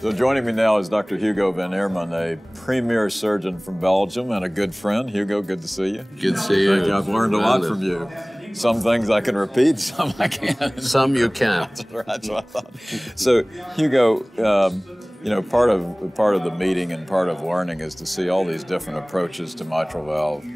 So joining me now is Dr. Hugo Vanermen, a premier surgeon from Belgium and a good friend. Hugo, good to see you. Good to see you. You. I've learned a lot from you. Some things I can repeat, some I can't. Some you can't. That's what I thought. So, Hugo, um, you know, part of part of the meeting and part of learning is to see all these different approaches to mitral valve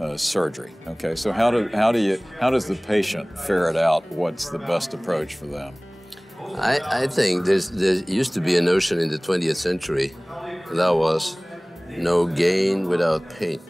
uh, surgery. Okay, so how do how do you how does the patient ferret out what's the best approach for them? I, I think there's, there used to be a notion in the 20th century that was no gain without pain.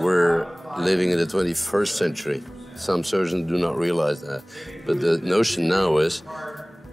We're living in the 21st century. Some surgeons do not realize that. But the notion now is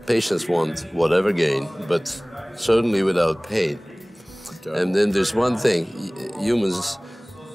patients want whatever gain, but certainly without pain. Okay. And then there's one thing humans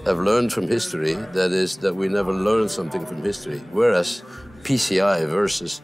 have learned from history that is that we never learn something from history. Whereas PCI versus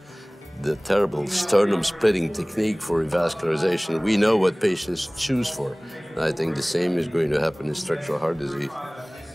the terrible sternum splitting technique for revascularization, we know what patients choose for. And I think the same is going to happen in structural heart disease.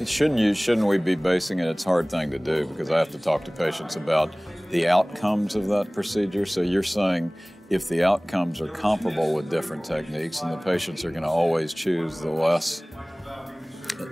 Shouldn't you? Shouldn't we be basing it? It's a hard thing to do because I have to talk to patients about the outcomes of that procedure. So you're saying if the outcomes are comparable with different techniques, and the patients are going to always choose the less.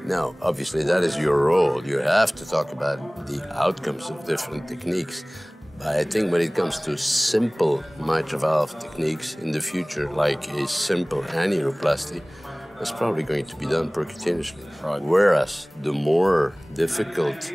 Now, obviously, that is your role. You have to talk about the outcomes of different techniques. I think when it comes to simple mitral valve techniques in the future, like a simple annuloplasty, that's probably going to be done percutaneously. Right. Whereas the more difficult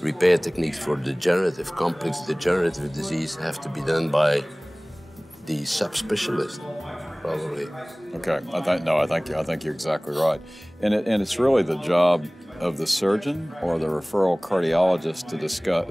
repair techniques for degenerative, complex degenerative disease have to be done by the subspecialist, probably. Okay, I think no, I think I think you're exactly right, and it, and it's really the job of the surgeon or the referral cardiologist to discuss.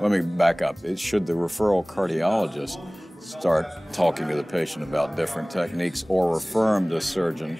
let me back up. It should the referral cardiologist start talking to the patient about different techniques or refer him to a surgeon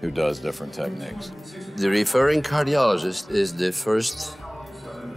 who does different techniques? The referring cardiologist is the first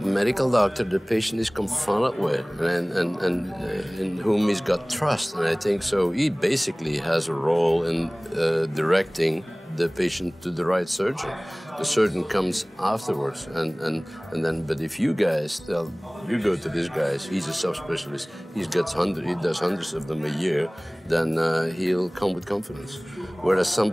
medical doctor the patient is confronted with and, and, and uh, in whom he's got trust. And I think so he basically has a role in uh, directing the patient to the right surgeon. The surgeon comes afterwards, and, and, and then. But if you guys tell you go to this guy, he's a subspecialist. He gets hundred, he does hundreds of them a year. Then uh, he'll come with confidence. Whereas some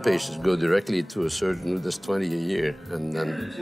patients go directly to a surgeon who does 20 a year, and then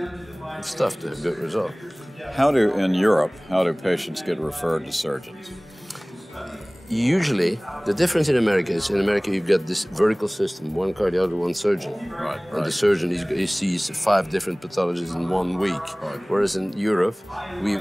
it's tough to have good result. How do in Europe? How do patients get referred to surgeons? Usually the difference in America is in America you've got this vertical system, one cardiologist, one surgeon. Right, And the surgeon he sees five different pathologists in one week. Right. Whereas in Europe, we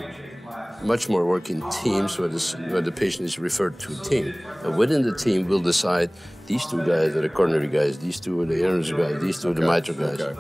much more work in teams where, where the patient is referred to a team. And within the team, we'll decide these two guys are the coronary guys, these two are the aortic guys, these two are the mitral guys. Okay.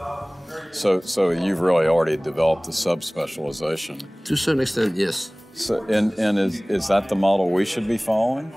So, so you've really already developed the subspecialization. To a certain extent, yes. So, and, and is, is that the model we should be following?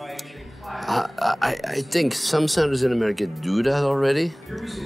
I, I, I think some centers in America do that already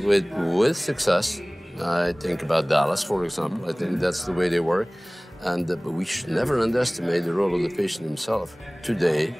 with, with success. I think about Dallas, for example. I think that's the way they work. And, uh, but we should never underestimate the role of the patient himself. Today,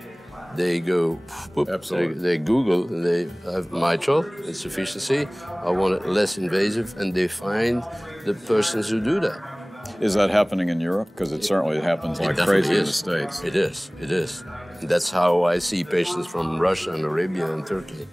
they go, whoop, they, they, Google, and they have mitral insufficiency. I want it less invasive, and they find the persons who do that. Is that happening in Europe? Because it certainly happens like crazy is. in the States. It is. It is. That's how I see patients from Russia and Arabia and Turkey.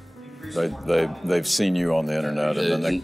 They, they, they've seen you on the internet and then they...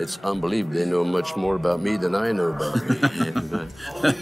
It's unbelievable. They know much more about me than I know about me. Uh,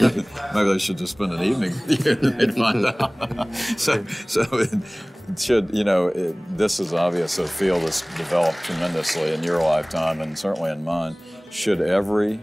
Maybe they should just spend an evening and find out. so, so it should, you know, it, this is obvious a field that's developed tremendously in your lifetime and certainly in mine. Should every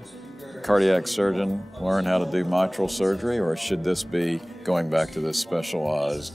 cardiac surgeon learn how to do mitral surgery, or should this be going back to this specialized?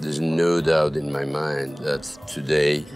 There's no doubt in my mind that today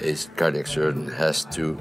a cardiac surgeon has to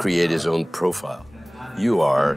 create his own profile. You are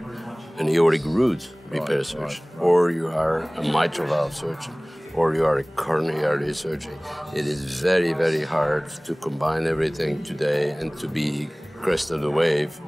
an aortic root repair right, surgeon, right, right. or you are a mitral valve surgeon, or you are a coronary artery surgeon. It is very, very hard to combine everything today and to be crest of the wave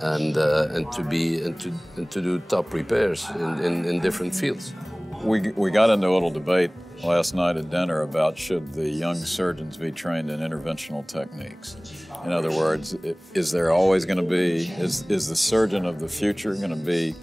and uh, and to be and to and to do top repairs in, in, in, different fields. We we got into a little debate last night at dinner about should the young surgeons be trained in interventional techniques. In other words, is there always going to be is is the surgeon of the future going to be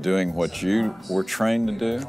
doing what you were trained to do?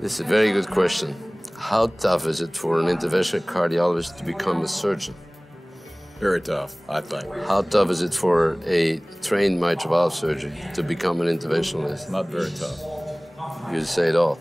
This is a very good question. How tough is it for an interventional cardiologist to become a surgeon? Very tough, I think. How tough is it for a trained mitral valve surgeon to become an interventionalist? Not very tough. You say it all.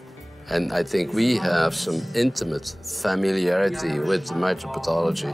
And I think we have some intimate familiarity with mitral pathology,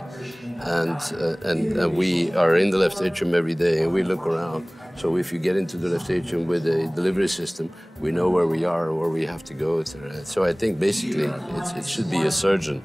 and, uh, and, and we are in the left atrium every day, and we look around. So if you get into the left atrium with a delivery system, we know where we are where we have to go. Etc. So I think basically it should be a surgeon,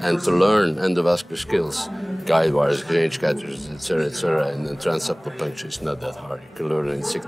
and to learn endovascular skills, guide wires, exchange catheters, etc., etc., and then transseptal puncture is not that hard. You can learn it in six,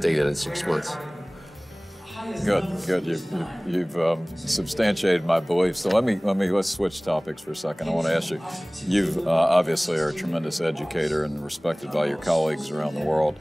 take that in six months. Good, good. You've, you've um, substantiated my beliefs. So let me let me let's switch topics for a second. I want to ask you. You uh, obviously are a tremendous educator and respected by your colleagues around the world.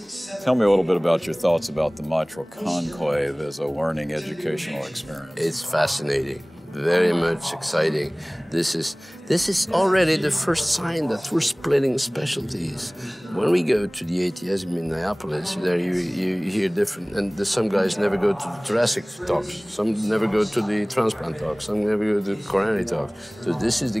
Tell me a little bit about your thoughts about the Mitral Conclave as a learning educational experience. It's fascinating very much exciting. This is this is already the first sign that we're splitting specialties. When we go to the ATS in Minneapolis, there you, you hear different, and the, some guys never go to the thoracic talks, some never go to the transplant talks, some never go to the coronary talks. So this is the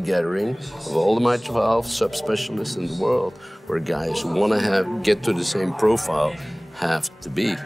gathering of all the mitral valve subspecialists in the world, where guys want to have get to the same profile have to be.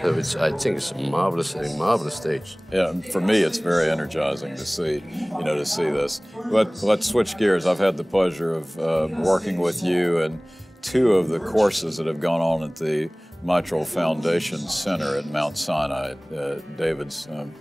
So it's, I think it's a marvelous, a marvelous stage. Yeah, for me, it's very energizing to see, you know, to see this. Let, let's switch gears. I've had the pleasure of uh, working with you and two of the courses that have gone on at the Mitral Foundation Center at Mount Sinai, uh, David's um,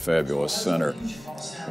fabulous center.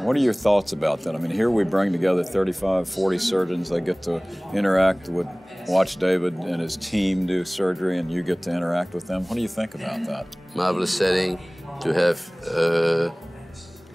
What are your thoughts about that? I mean, here we bring together 35, 40 surgeons. They get to interact with, watch David and his team do surgery, and you get to interact with them. What do you think about that? Marvelous setting to have uh,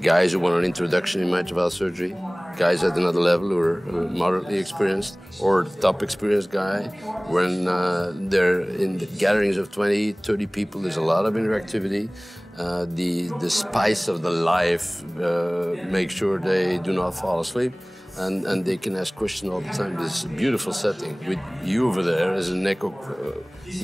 guys who want an introduction in mitral surgery, guys at another level who are moderately experienced, or top experienced guy. When uh, they're in the gatherings of 20, 30 people, there's a lot of interactivity. Uh, the, the spice of the life, uh, make sure they do not fall asleep. And, and they can ask questions all the time. This beautiful setting with you over there as a echo, uh,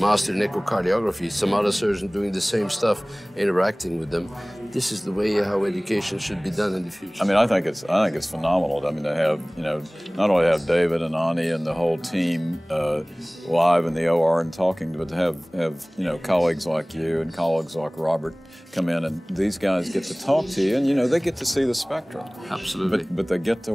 master in echocardiography, some other surgeon doing the same stuff, interacting with them. This is the way how education should be done in the future. I mean, I think it's I think it's phenomenal. I mean, to have you know not only have David and Ani and the whole team uh, live in the OR and talking, but to have have you know colleagues like you and colleagues like Robert come in and these guys get to talk to you and you know they get to see the spectrum. Absolutely. But, but they get to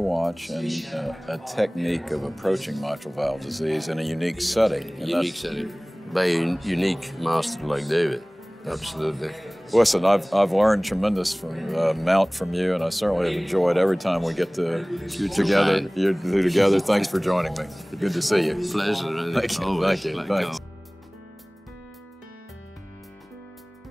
watch and uh, a technique of approaching mitral valve disease in a unique setting. Unique setting by a unique master like David. Absolutely. Listen, I've, I've learned tremendous from uh, Mount from you, and I certainly have enjoyed every time we get to you together. You together. Thanks for joining me. Good to see you. Pleasure. Thank you. Always. Thank you. Thanks.